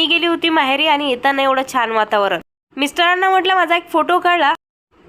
मी गेली होती माहेरी आणि येताना एवढं छान वातावरण. मिस्टरांना म्हटलं माझा एक फोटो काढला.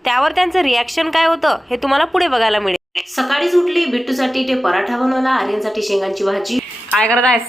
त्यावर त्यांचं रिॲक्शन काय होतं हे तुम्हाला पुढे बघायला मिळेल. सकाळीच उठली बिट्टूसाठी ते पराठा बनवला आर्यनसाठी शेंगांची भाजी. काय करत आहेस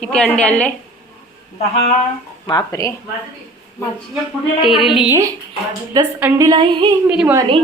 किती अंडे आणले? दहा. बापरे. तेरे लिए दस अंडे लाए हैं मेरी माने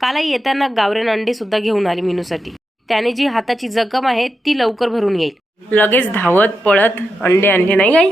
कालही येताना गावरेन अंडे सुद्धा घेऊन आले मिनूसाठी. त्याने जी हाताची जखम आहे ती लवकर भरून येईल. लगेच धावत पळत अंडे आणले नाही गाई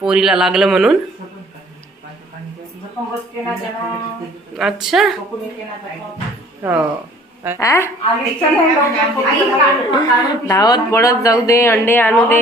पोरीला लागलं म्हणून? अच्छा. हो. धावत पळत जाऊ दे अंडे आणू दे.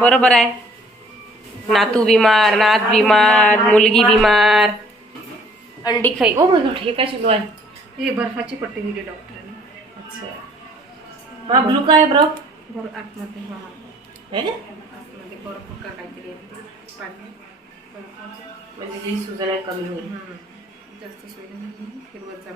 बरोबर आहे. नातू बिमार नात बिमार मुलगी बिमार. अंडी खाई. ओ हे काय सुरू आहे? हे बर्फाची पट्टी दिली डॉक्टरांनी. हा ब्लू काय ब्रो? बरं आतमध्ये हा. आतमध्ये बर्फ का काहीतरी. पाणी. म्हणजे जी सुजन आहे कमी होईल. जास्त हिरवत.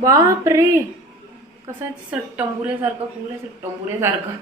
बाप रे कसं आहे? सर टंबुऱ्यासारखं फुले टंबुऱ्यासारखं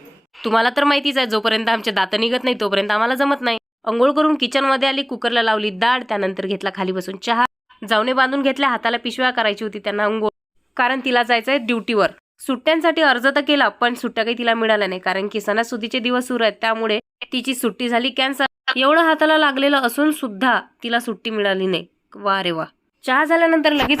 तुम्हाला तर माहितीच आहे जोपर्यंत आमचे दात निघत नाही तोपर्यंत आम्हाला जमत नाही. अंघोळ करून किचनमध्ये आली कुकरला लावली डाळ त्यानंतर घेतला खाली बसून चहा. जावणे बांधून घेतल्या हाताला पिशव्या करायची होती त्यांना अंघोळ. कारण तिला जायचंय ड्युटीवर. सुट्ट्यांसाठी अर्ज तर केला पण सुट्ट्या काही तिला मिळाल्या नाही कारण की सणासुदीचे दिवस सुरू आहेत त्यामुळे तिची सुट्टी झाली कॅन्सल. एवढं हाताला लागलेलं असून सुद्धा तिला सुट्टी मिळाली नाही. वा रे वा. चहा झाल्यानंतर लगेच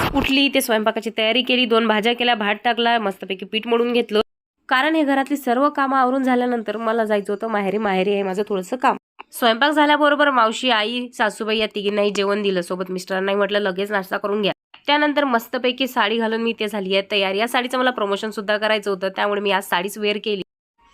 उठली ते स्वयंपाकाची तयारी केली दोन भाज्या केल्या भात टाकला मस्तपैकी पीठ मळून घेतलं. कारण हे घरातली सर्व कामं आवरून झाल्यानंतर मला जायचं होतं माहेरी माहेरी आहे माझं थोडंसं काम. स्वयंपाक झाल्याबरोबर मावशी आई सासूबाई या तिघींनाही जेवण दिलं. सोबत मिस्टरांनाही म्हटलं लगेच नाश्ता करून घ्या. त्यानंतर मस्तपैकी साडी घालून मी ते झाली आहे तयार. या साडीचं मला प्रमोशन सुद्धा करायचं होतं त्यामुळे मी आज साडीच वेअर केली.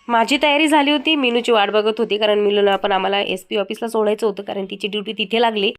माझी तयारी झाली होती मीनूची वाट बघत होती कारण मिलूला पण आम्हाला एस पी ऑफिसला सोडायचं होतं कारण तिची ड्युटी तिथे लागली.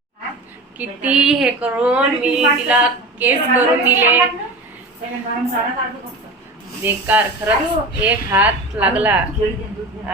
किती हे करून मी तिला केस करून दिले. बेकार खरंच एक हात लागला.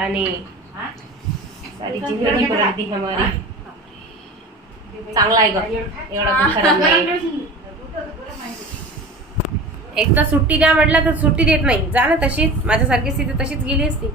आणि सारी जिंदगी पलटती हमारी चांगला आहे ग. एवढा खराब नाही. एक तर सुट्टी द्या म्हटलं तर सुट्टी देत नाही. जा ना तशीच. माझ्यासारखी स्थिती तशीच गेली असती.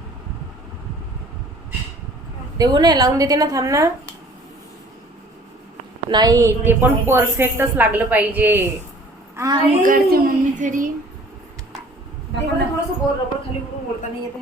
देऊ नये लावून देते ना थांब ना. नाही ते पण परफेक्टच लागलं पाहिजे. करते मम्मी तरी. थोडंसं बोल रबर खाली उडून बोलता नाही येते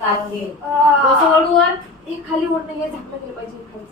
कसं? एक खाली ओढ नाही झाकलं गेलं पाहिजे खाली.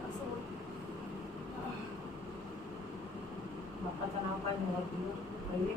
असं ओढ. बाप्पाचं नाव काय नाही वाटलं. पहिले.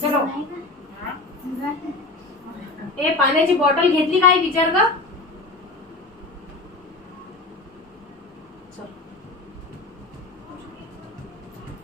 चलो. ए पाण्याची बॉटल घेतली काय विचार का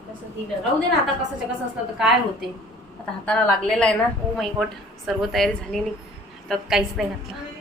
कसं दिलं राहू दे ना आता कसं कसं असलं तर काय होते? आता हाताला लागलेलं आहे ना. ओ माय गॉड सर्व तयारी झाली नाही. हातात काहीच नाही घातलं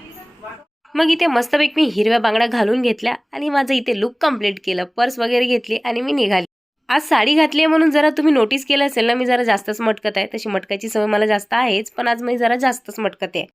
मग इथे मस्तपैकी मी हिरव्या बांगड्या घालून घेतल्या आणि माझं इथे लुक कंप्लीट केलं. पर्स वगैरे घेतली आणि मी निघाली. आज साडी घातली आहे म्हणून जरा तुम्ही नोटीस केलं असेल ना मी जरा जास्तच मटकत आहे. तशी मटकाची सवय मला जास्त आहेच पण आज मी जरा जास्तच मटकत आहे.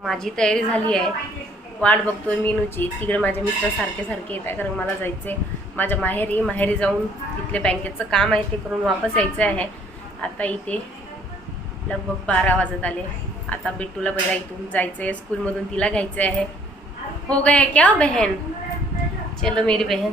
माझी तयारी झाली आहे. वाट बघतोय मीनूची. तिकडे माझे मित्र सारखे सारखे येत आहे कारण मला जायचं आहे माझ्या माहेरी माहेरी जाऊन तिथले बँकेचं काम आहे ते करून वापस यायचं आहे. आता इथे लगभग बारा वाजत आले. आता बिट्टूला बघा इथून जायचं आहे स्कूलमधून तिला घ्यायचं आहे. हो गए क्या बहन? चलो मेरी बहन.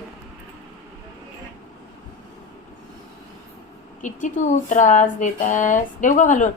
किती तू त्रास देत आहेस देऊ का घालून?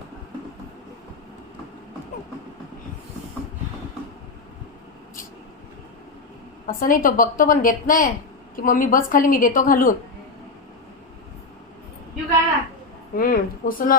असं नाही तो बघतो पण देत नाही. की मम्मी बस खाली मी देतो घालून हम्म उसन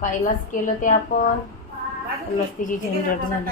पहिलाच केलं ते आपण. नसतीची झंझट झाली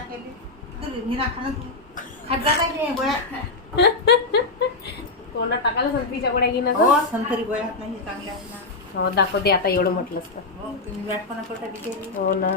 तोंडात टाकायला संत्रीच्या गोळ्या घेणं? हो संतरी गोळ्या नाही चांगल्या आहेत ना. हो दाखवते आता एवढं म्हटलंच तर हो, तुम्ही व्याटपणा करता तिथे. हो ना.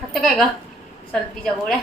खाते काय का सर्दीच्या गोळ्या.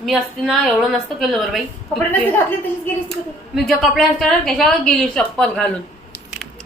मी असते ना एवढं नसतं केलं बरं बाई. कपडे नसते घातले तशीच गेलीस का तू. मी ज्या कपडे असतात ना त्याच्यावर गेली चप्पल घालून.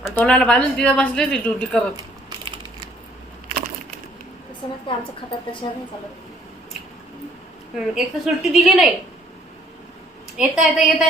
आणि तोंडाला बांधून तिथं बसले ती ड्युटी करत. तसं नसते आमचं खातात तशा नाही चालत. एक तर सुट्टी दिली नाही. येता येता येता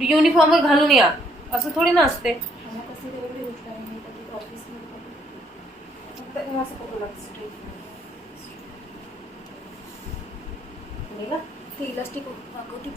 युनिफॉर्म घालून या. असं थोडी ना असते. ते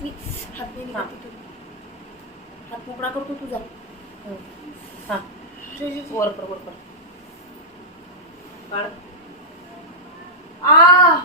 मी हात नाही. निघत. हात मोकळा करतो तुझा. हा. वर कर वर कर. काढ. 아!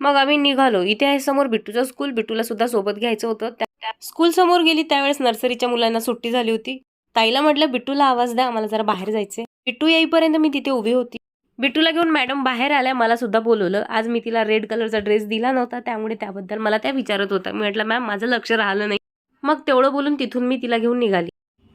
मग आम्ही निघालो. इथे आहे समोर बिट्टूचा स्कूल बिट्टूला सुद्धा सोबत घ्यायचं होतं. त्या- स्कूल समोर गेली त्यावेळेस नर्सरीच्या मुलांना सुट्टी झाली होती. ताईला म्हटलं बिट्टूला आवाज द्या आम्हाला जरा बाहेर जायचे बिट्टू येईपर्यंत मी तिथे उभी होती. बिट्टूला घेऊन मॅडम बाहेर आल्या मला सुद्धा बोलवलं. आज मी तिला रेड कलरचा ड्रेस दिला नव्हता. त्यामुळे त्याबद्दल मला त्या विचारत होता मी म्हटलं मॅम माझं लक्ष राहिलं नाही. मग तेवढं बोलून तिथून मी तिला घेऊन निघाली.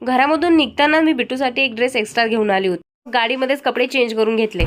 घरामधून निघताना मी बिटूसाठी एक ड्रेस एक्स्ट्रा घेऊन आली होती. गाडीमध्येच कपडे चेंज करून घेतले.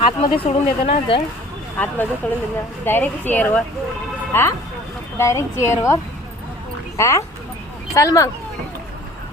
आतमध्ये सोडून देतो ना जर. आतमध्ये सोडून दिलं डायरेक्ट चेअरवर हा? डायरेक्ट चेअरवर हा? चल मग.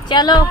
चलो.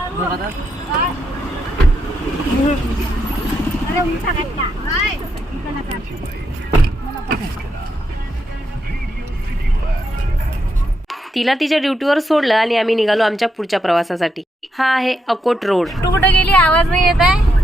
तिला तिच्या ड्युटीवर सोडलं आणि आम्ही निघालो आमच्या पुढच्या प्रवासासाठी. हा आहे अकोट रोड. तू कुठं गेली? आवाज नाही येत आहे?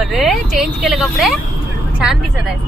अरे चेंज केले कपडे? छान दिसत आहे.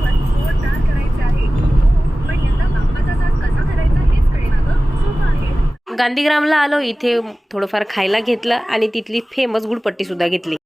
गांधीग्रामला आलो इथे थोडंफार खायला घेतलं आणि तिथली फेमस गुडपट्टी सुद्धा घेतली.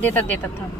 देतात देतात थांब.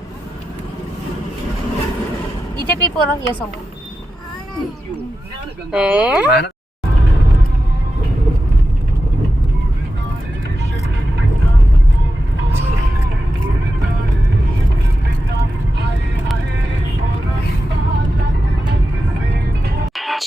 इथे पी पोरं ये समोर.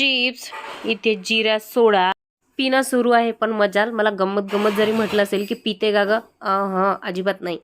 चिप्स इथे जिरा सोडा. पिणं सुरू आहे पण मजाल. मला गंमत गंमत जरी म्हटलं असेल की पिते का ग हा अजिबात नाही.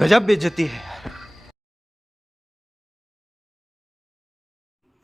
गजब बेइज्जती है.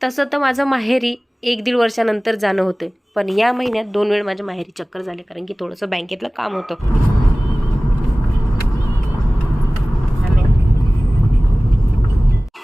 तसं तर माझं माहेरी एक दीड वर्षानंतर जाणं होतं. पण या महिन्यात दोन वेळ माझ्या माहेरी चक्कर झाले कारण की थोडंसं बँकेतलं काम होतं.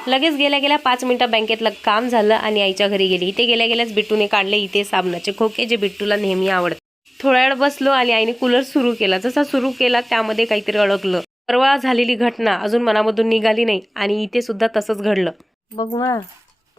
लगेच गेल्या गेल्या पाच मिनिटं बँकेतलं काम झालं आणि आईच्या घरी गेली. इथे गेल्या गेल्याच बिट्टूने काढले इथे साबणाचे खोके जे बिट्टूला नेहमी आवडत. थोड्या वेळ बसलो आणि आईने कूलर सुरू केला. जसा सुरू केला त्यामध्ये काहीतरी अडकलं. परवा झालेली घटना अजून मनामधून निघाली नाही आणि इथे सुद्धा तसंच घडलं. बघू हा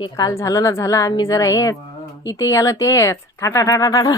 ते काल झालं ना झालं आम्ही जरा हे इथे याला तेच. ठाटा ठाटा ठाटा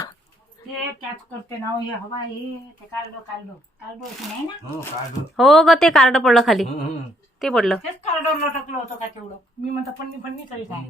हे हवा हे ते काढलो काढलो काढलो नाही ना? हो ग ते कार्ड पडलं खाली. ते पडलं. तेच कार्डवर लटकलं होतं का तेवढं. मी म्हणतो पन्नी पन्नी तरी काय?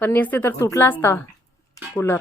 पण नसते तर तुटला असता. कूलर.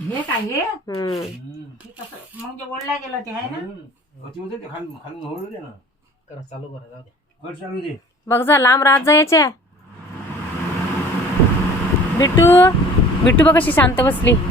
हे काय हे? हम्म. हे कसं? मग जे ओढल्या गेलं ते आहे ना? बघ जा लांब राहत जा याच्या. बिट्टू बिट्टू बघ कशी शांत बसली.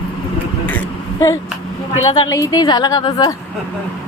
तिला वाटलं इथेही झालं का तसं?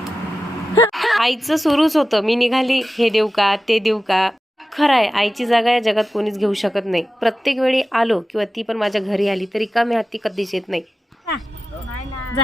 आईचं सुरूच होतं. मी निघाली हे देऊ का ते देऊ का? खरं आहे आईची जागा या जगात कोणीच घेऊ शकत नाही. प्रत्येक वेळी आलो किंवा ती पण माझ्या घरी आली तरी का मी हाती कधीच येत नाही. जा.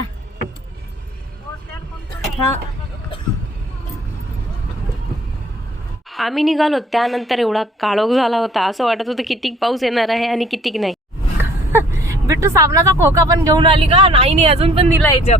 आम्ही निघालो त्यानंतर एवढा काळोख झाला होता. असं वाटत होतं कितीक पाऊस येणार आहे आणि कितीक नाही. बिट्टू साबणाचा खोका पण घेऊन आली का? नाही नाही अजून पण दिला याच्यात.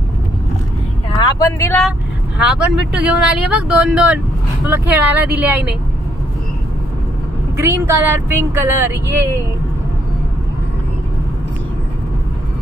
हा पण दिला. हा पण बिट्टू घेऊन आली आहे बघ दोन दोन. तुला खेळायला दिले आईने. ग्रीन कलर पिंक कलर ये.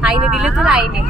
आईने दिले तुला आईने.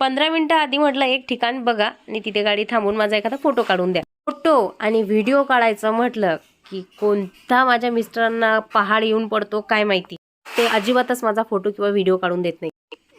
पंधरा मिनिटं आधी म्हटलं एक ठिकाण बघा आणि तिथे गाडी थांबून माझा एखादा फोटो काढून द्या. फोटो आणि व्हिडिओ काढायचं म्हटलं की कोणता माझ्या मिस्टरांना पहाड येऊन पडतो काय माहिती. ते अजिबातच माझा फोटो किंवा व्हिडिओ काढून देत नाही.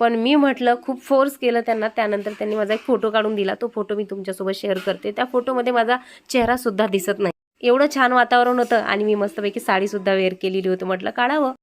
पण मी म्हटलं खूप फोर्स केलं त्यांना. त्यानंतर त्यांनी माझा एक फोटो काढून दिला. तो फोटो मी तुमच्यासोबत शेअर करते. त्या फोटोमध्ये माझा चेहरासुद्धा दिसत नाही. एवढं छान वातावरण होतं आणि मी मस्तपैकी साडीसुद्धा वेअर केलेली होती. म्हटलं काढावं.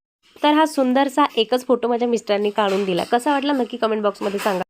तर हा सुंदरसा एकच फोटो माझ्या मिस्टरांनी काढून दिला. कसा वाटला नक्की कमेंट बॉक्समध्ये सांगा.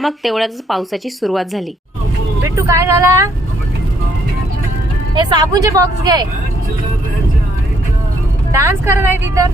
मग तेवढ्याच पावसाची सुरुवात झाली. बिट्टू काय झाला? हे साबूनचे बॉक्स घे. डान्स करत आहे तिथं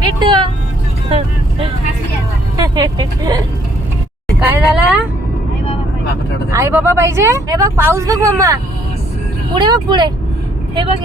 बिट्टू काय झाला? आई बाबा पाहिजे? हे बघ पाऊस बघ मम्मा. पुढे बघ पुढे. हे बघ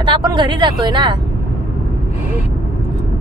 आता आपण घरी जातोय ना.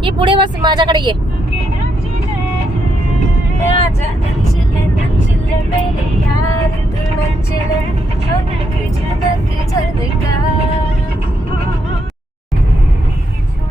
ये पुढे बस माझ्याकडे ये.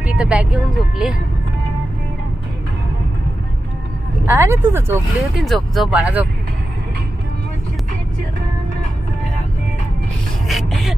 तिथं बॅग घेऊन झोपली. अरे तुझं झोपली होती. झोप झोप बाळा झोप.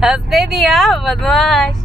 हसते ती हा बदमाश.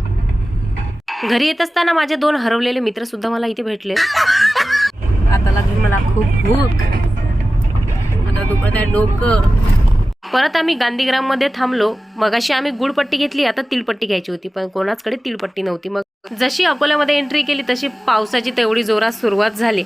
घरी येत असताना माझे दोन हरवलेले मित्र सुद्धा मला इथे भेटले. आता लागली मला खूप भूक. आता दुखत आहे डोकं. परत आम्ही गांधीग्राममध्ये थांबलो. मगाशी आम्ही गुळपट्टी घेतली आता तिळपट्टी घ्यायची होती पण कोणाचकडे तिळपट्टी नव्हती. मग जशी अकोल्यामध्ये एंट्री केली तशी पावसाची तेवढी जोरात सुरुवात झाली.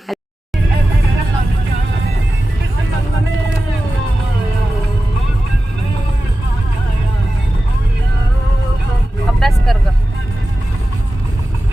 अभ्यास कर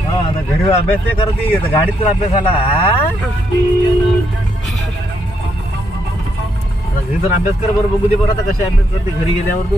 हा, घरी अभ्यास नाही करत आता गाडीत तर अभ्यास आला. तर अभ्यास कर बरं बघू दे बरं आता कशी अभ्यास करते घरी गेल्यावर तू.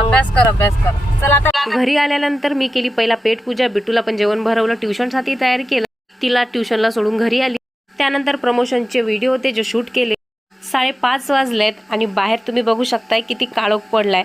अभ्यास कर अभ्यास कर. चला आता घरी आल्यानंतर मी केली पहिला पेट पूजा बिटूला पण जेवण भरवलं ट्युशनसाठी तयारी केलं. तिला ट्युशनला सोडून घरी आली. त्यानंतर प्रमोशनचे व्हिडिओ होते जे शूट केले. साडेपाच वाजलेत आणि बाहेर तुम्ही बघू शकताय किती काळोख पडलाय.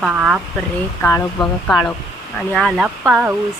बाप रे काळोख बघा काळोख. आणि आला पाऊस.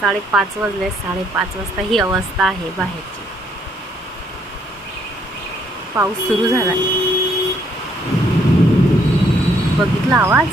साडेपाच वाजले साडेपाच वाजता ही अवस्था आहे बाहेरची. पाऊस सुरू झाला. बघितला आवाज?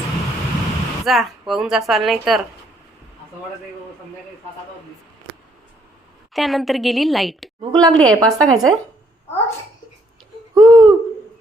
जा वाहून जासाल नाही तर त्यानंतर गेली लाइट. भूक लागली आहे पास्ता खायचंय? हू,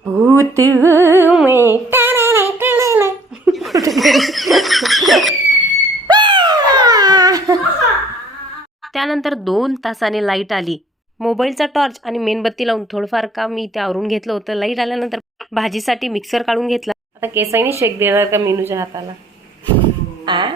भूत त्यानंतर दोन तासाने लाइट आली. मोबाईलचा टॉर्च आणि मेणबत्ती लावून थोडंफार काम मी ते आवरून घेतलं होतं. लाइट आल्यानंतर भाजीसाठी मिक्सर काढून घेतला. आता केसाईने शेक देणार का मेनूच्या हाताला? आ?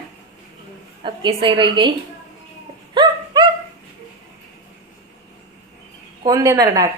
अब केसाई रही गई. कोण देणार डाक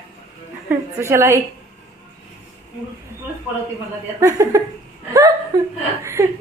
सुशलाई.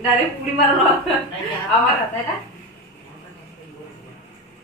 डायरेक्ट पुडी मारून आवाज आहे ना डायरेक्ट पुडी मारून आवाज पाठवते आधी हे लाईला जर मग सोपून दे. हे बाल बसून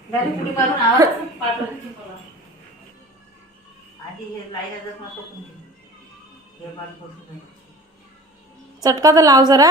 चटका तर लाव जरा.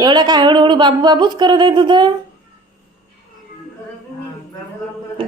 एवढ्या काय हळूहळू बाबू बाबूच करत आहे तुझं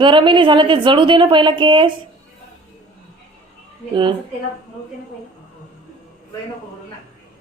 गरमही नाही झालं ते जळू दे ना पहिला केस.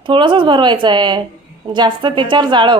थोडंसंच भरवायचं आहे. जास्त त्याच्यावर जाळव.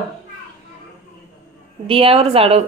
दियावर जाळव.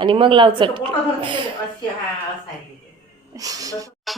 आणि मग लाव चट.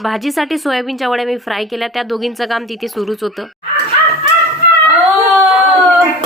भाजीसाठी सोयाबीनच्या वड्या मी फ्राय केल्या. त्या दोघींचं काम तिथे सुरूच होतं. ते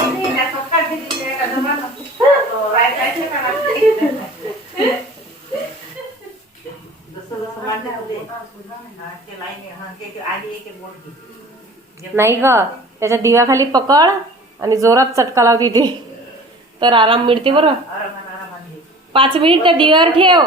ते- ते नाही ग त्याच्या दिव्याखाली पकड आणि जोरात चटका लाव तिथे. तर आराम मिळते बरं. पाच मिनिट त्या दिव्यावर ठेव.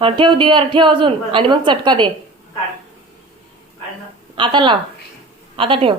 हा ठेव दिव्यावर ठेव अजून. आणि मग चटका दे. आता लाव. आता ठेव.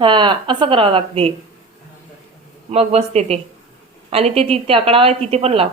हा असं करावं लागते. मग बसते ते. आणि ते तिथे अकडाव आहे तिथे पण लाव.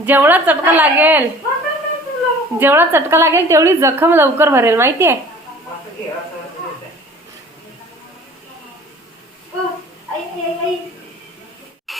जेवढा चटका लागेल. जेवढा चटका लागेल तेवढी जखम लवकर भरेल माहितीये?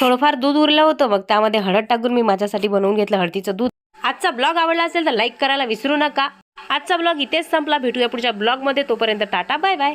थोडंफार दूध उरलं होतं मग त्यामध्ये हळद टाकून मी माझ्यासाठी बनवून घेतलं हळदीचं दूध. आजचा ब्लॉग आवडला असेल तर लाईक करायला विसरू नका. आजचा ब्लॉग इथेच संपला. भेटूया पुढच्या ब्लॉगमध्ये. तोपर्यंत टाटा बाय बाय.